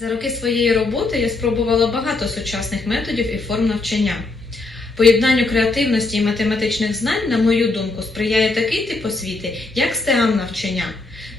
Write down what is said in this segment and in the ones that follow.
За роки своєї роботи я спробувала багато сучасних методів і форм навчання. Поєднанню креативності і математичних знань, на мою думку, сприяє такий тип освіти, як STEAM навчання.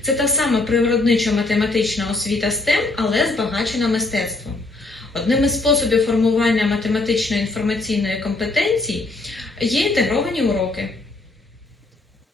Це та сама природничо-математична освіта STEM, але збагачена мистецтвом. Одним із способів формування математичної інформаційної компетенції є інтегровані уроки.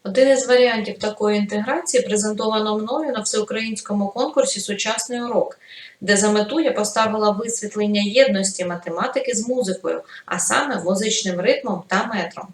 Один із варіантів такої інтеграції презентовано мною на всеукраїнському конкурсі Сучасний урок, де за мету я поставила висвітлення єдності математики з музикою, а саме музичним ритмом та метром.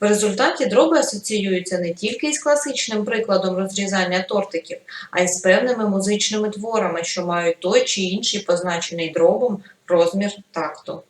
В результаті дроби асоціюються не тільки із класичним прикладом розрізання тортиків, а й з певними музичними творами, що мають той чи інший позначений дробом розмір такту.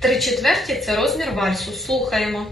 Три четверті це розмір вальсу. Слухаємо.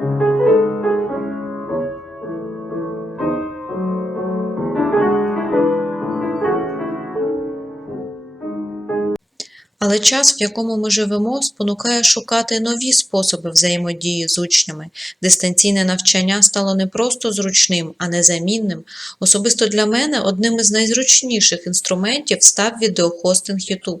Але час, в якому ми живемо, спонукає шукати нові способи взаємодії з учнями. Дистанційне навчання стало не просто зручним, а незамінним. Особисто для мене одним із найзручніших інструментів став відеохостинг YouTube.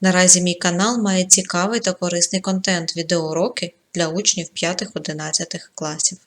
Наразі мій канал має цікавий та корисний контент відеоуроки для учнів 5-11 класів.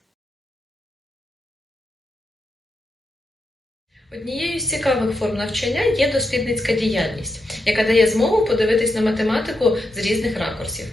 Однією з цікавих форм навчання є дослідницька діяльність, яка дає змогу подивитись на математику з різних ракурсів.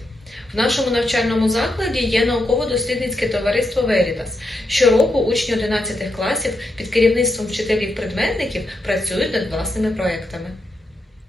В нашому навчальному закладі є науково-дослідницьке товариство Veritas. Щороку учні 11 класів під керівництвом вчителів-предметників працюють над власними проектами.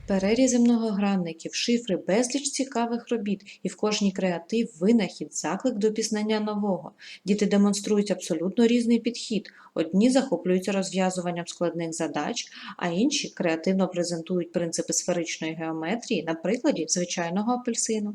Перерізи многогранників, шифри, безліч цікавих робіт, і в кожній креатив, винахід, заклик до пізнання нового. Діти демонструють абсолютно різний підхід. Одні захоплюються розв'язуванням складних задач, а інші креативно презентують принципи сферичної геометрії на прикладі звичайного апельсину.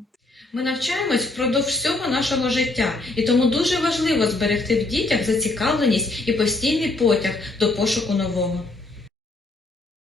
Ми навчаємось впродовж всього нашого життя, і тому дуже важливо зберегти в дітях зацікавленість і постійний потяг до пошуку нового.